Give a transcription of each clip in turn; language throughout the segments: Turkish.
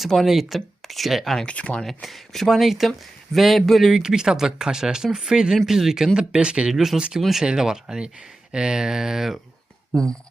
kütüphaneye gittim. Küçük, e, kütüphane. Kütüphaneye gittim ve böyle bir, bir kitapla karşılaştım. Freddy'nin Pizza Dükkanı'nda 5 gece. Biliyorsunuz ki bunun şeyleri var. Hani eee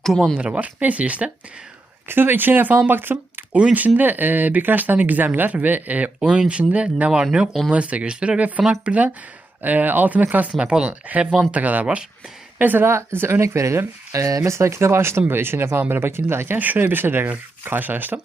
romanları var. Neyse işte. Kitabın içine falan baktım. Oyun içinde e, birkaç tane gizemler ve e, oyun içinde ne var ne yok onları size gösteriyor. Ve FNAF 1'den e, Ultimate Customer pardon Have Wanted kadar var. Mesela size örnek verelim. E, mesela kitabı açtım böyle içine falan böyle bakayım derken şöyle bir şeyle karşılaştım.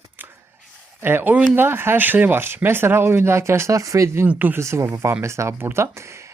E, oyunda her şey var. Mesela oyunda arkadaşlar Freddy'nin dosyası var falan mesela burada.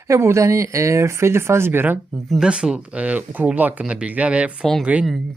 Ve burada hani e, Freddy Fazbear'ın nasıl e, kurulduğu hakkında bilgiler ve Fonga'nın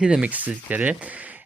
ne, demek istedikleri.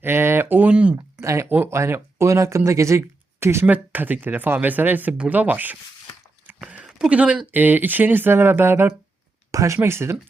E, oyun hani, o, hani oyun hakkında gece geçme taktikleri falan vesaire hepsi burada var. Bu kitabın e, içeriğini sizlerle beraber paylaşmak istedim.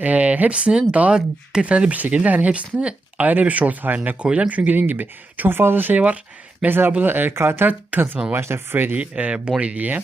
E, hepsinin daha detaylı bir şekilde hani hepsini ayrı bir short haline koyacağım. Çünkü dediğim gibi çok fazla şey var. Mesela burada e, karakter tanıtımı var. İşte Freddy, e, Bonnie diye.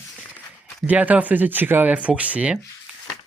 Diğer tarafta ise Chica ve Foxy.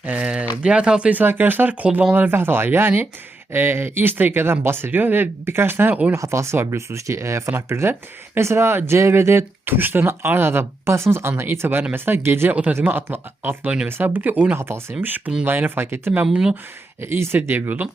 E, diğer tarafta ise arkadaşlar kodlamalar ve hatalar. Yani e, easter egg'lerden bahsediyor ve birkaç tane oyun hatası var biliyorsunuz ki e, FNAF 1'de. Mesela CBD tuşlarını arda arda basınız andan itibaren mesela gece otomatikman atla, atla oynuyor mesela. Bu bir oyun hatasıymış. Bunu daha yeni fark ettim. Ben bunu e, easter diyebiliyordum.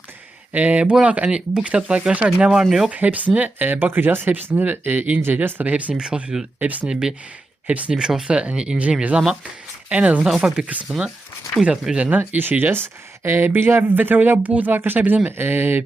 E, bu arada hani bu kitapta arkadaşlar ne var ne yok hepsini e, bakacağız. Hepsini e, inceleyeceğiz. Tabii hepsini bir short hepsini bir hepsini bir shortsa hani incelemeyeceğiz ama en azından ufak bir kısmını bu kitabın üzerinden işleyeceğiz. E, bilgiler ve teoriler burada arkadaşlar bizim e,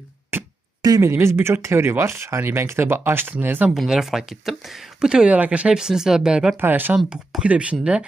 bilmediğimiz birçok teori var. Hani ben kitabı açtım ne zaman bunları fark ettim. Bu teoriler arkadaşlar hepsini sizlerle beraber paylaşacağım. Bu, bu kitap içinde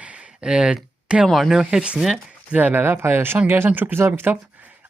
e, tema var ne yok hepsini sizlerle beraber paylaşacağım. Gerçekten çok güzel bir kitap.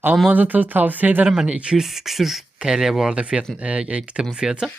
Almanızı da tavsiye ederim. Hani 200 küsür TL bu arada fiyatın, e, kitabın fiyatı.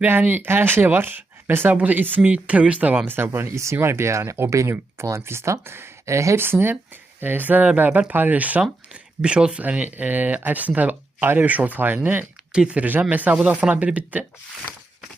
Ve hani her şey var. Mesela burada ismi teorisi de var. Mesela buranın ismi var bir yani. O benim falan fistan. E, hepsini e, sizlerle beraber paylaşacağım. Bir short hani e, hepsini tabi ayrı bir short haline getireceğim. Mesela burada FNAF 1 bitti.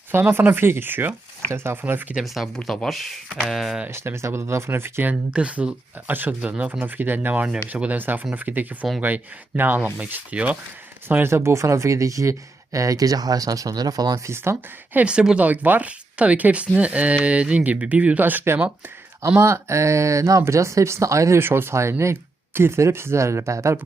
Sonra FNAF 2'ye geçiyor. İşte mesela FNAF 2'de mesela burada var. Ee, işte mesela burada da FNAF 2'nin nasıl açıldığını, FNAF 2'de ne var ne yok. İşte burada mesela FNAF 2'deki Fongay ne anlatmak istiyor. Sonra işte bu FNAF 2'deki e, gece halüsinasyonları falan fistan. Hepsi burada var. Tabii ki hepsini e, dediğim gibi bir videoda açıklayamam. Ama e, ne yapacağız? Hepsini ayrı bir short haline getirip sizlerle beraber bu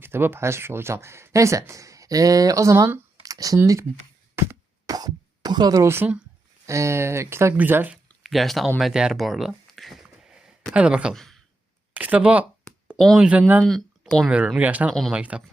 kitabı paylaşmış olacağım. Neyse. E, o zaman şimdilik bu kadar olsun. E, kitap güzel. Gerçekten almaya değer bu arada. Hadi bakalım. Kitaba 10 üzerinden 10 veriyorum. Gerçekten 10 numara kitap.